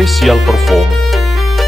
Special Perform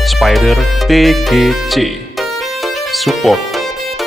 Spider TGC Support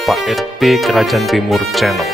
Pak RT Kerajaan Timur Channel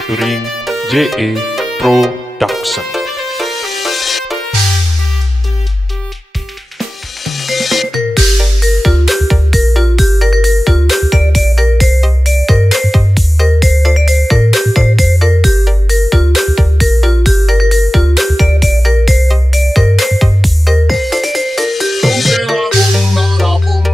Featuring JE Production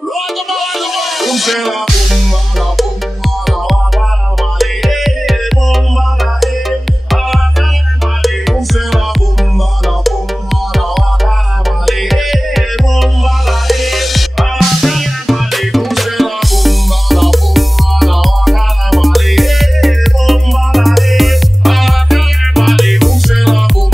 Lo hago, lo hago,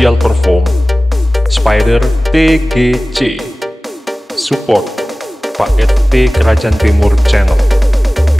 Special Perform Spider TGC Support Pak RT Kerajaan Timur Channel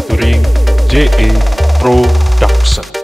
Featuring JE Production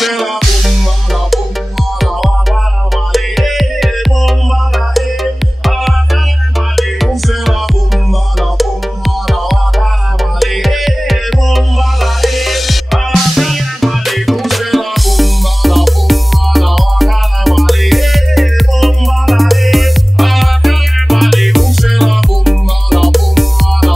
Special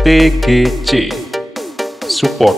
TGC Support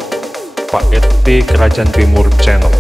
Pak RT Kerajaan Timur Channel.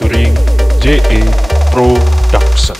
Featuring JE Production